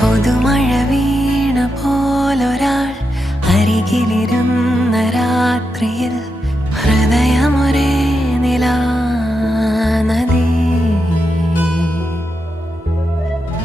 പുതുമഴ വീണ പോലൊരാൾ അരികിലിരുന്ന രാത്രിയിൽ ഹൃദയമൊരേ നിലാനദി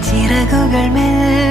ചിറകുകൾ മെല്ലെ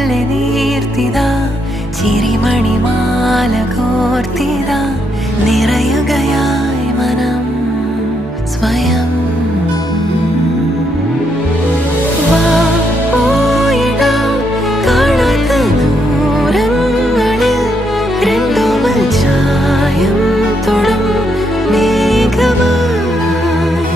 와요